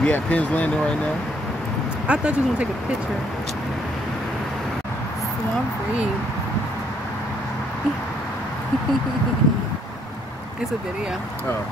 We at Penn's Landing right now. I thought you was gonna take a picture. So I'm free. it's a video. Oh,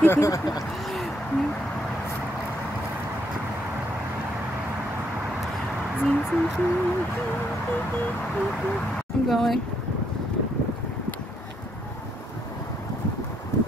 I'm going.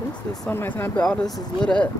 This is so nice, and I bet all this is lit up.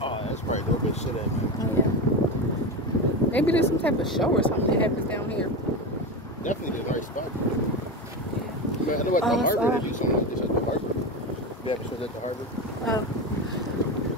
Oh, that's probably dope as shit at me. Oh, yeah. Maybe there's some type of show or something that happens down here. Definitely the right spot. Yeah. Man, I know at the Oh, it's Harvard, off. they do something like this at the Harvard. We have shows at the Harvard. Oh.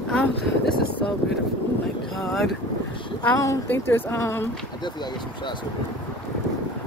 Um, this is so beautiful. Oh my god. I don't think there's um I definitely gotta get some shots of it.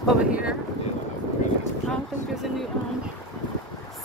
over here. Yeah, like, really get some I don't think there's any um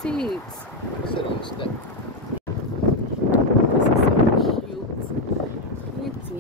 seeds. shots. Sit on the step. This is so cute.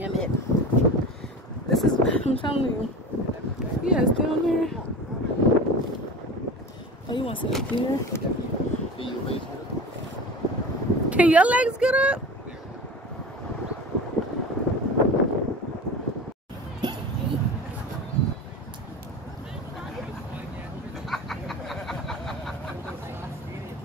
Damn it. This is I'm telling you. Yeah, it's down there. Oh, you want to sit here? Can you raise it? Can your legs get up?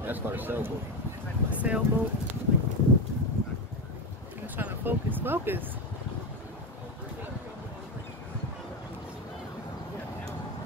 That's called a sailboat. Sailboat. I'm trying to focus. Focus.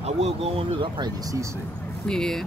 I will go on this. I'll probably get seasick. Yeah.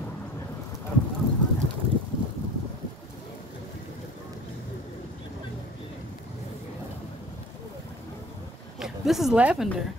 This is lavender.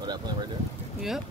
Oh, that plane right there? Yep.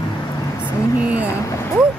So here. Ooh,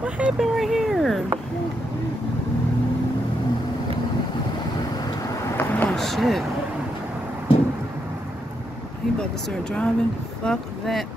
what happened right here? Oh shit. He about to start driving. Fuck that.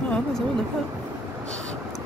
Oh, I was what the fuck?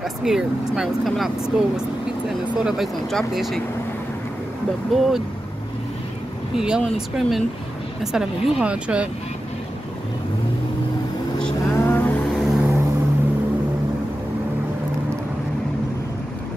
I scared. Somebody was coming out the store with some pizza and the soda. Like gonna drop that shit. But boy, he yelling and screaming inside of a U-Haul truck.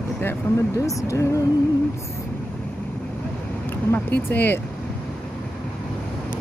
At that from a distance. Where my pizza at?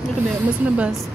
Look at that, missing the bus.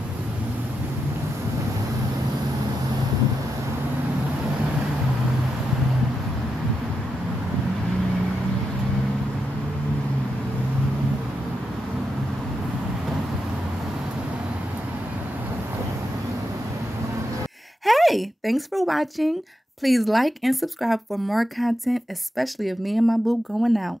Hey, thanks for watching. Please like and subscribe for more content, especially of me and my boo going out.